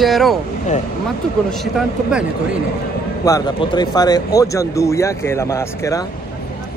Piero, Eh. ma tu conosci tanto bene Torino? Guarda, potrei fare o Gianduia, che è la maschera,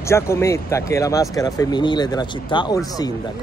Giacometta, che è la maschera femminile della città, o il sindaco.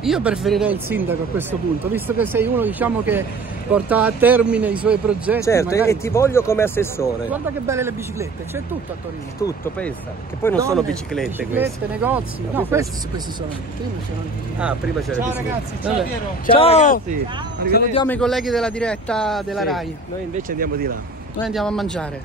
Io preferirei il sindaco a questo punto, visto che sei uno diciamo che porta a termine i suoi progetti. Certo, magari- e ti voglio come assessore. Guarda che belle le biciclette, c'è tutto a Torino. Tutto, pensa. Che poi non sono Donne, biciclette, biciclette, queste. negozi. No, No, questi, questi sono. prima c'erano- Ah, prima c'era Ciao ragazzi, ciao Vabbè. Piero. Ciao, Ciao. ragazzi. Arrivederci. Salutiamo i colleghi della diretta della Sì, RAI. Noi invece andiamo di là. Noi andiamo a mangiare.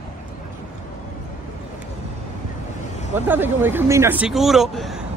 Guardate come cammina sicuro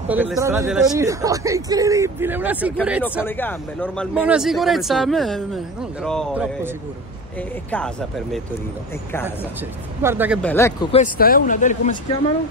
per, Per le strade della città. È incredibile, una sicurezza. con le gambe, normalmente. Ma una sicurezza a me, a me, non Però troppo è, sicuro. È, è casa per me Torino, è casa. Certo. Guarda che bella, ecco, questa è una delle come si chiamano?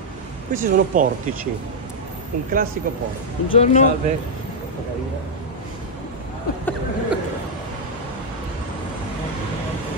Questi sono portici, un classico portico. Buongiorno. Salve.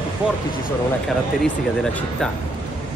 I portici sono una caratteristica della città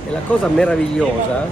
e la cosa meravigliosa,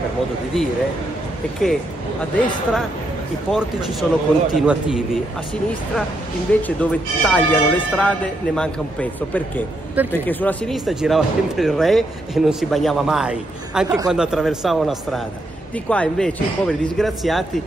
per modo di dire, è che a destra i portici sono continuativi, a sinistra invece dove tagliano le strade ne manca un pezzo. Perché? Perché? Perché sulla sinistra girava sempre il re e non si bagnava mai, anche quando attraversava una strada. Di qua invece i poveri disgraziati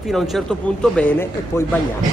fino a un certo punto bene e poi bagnati.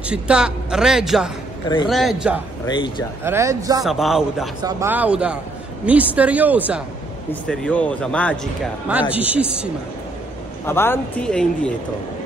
Città Regia. Regia. Regia. Regia, Regia. Sabauda, Sabauda. Misteriosa. misteriosa, magica, magica. Avanti e indietro.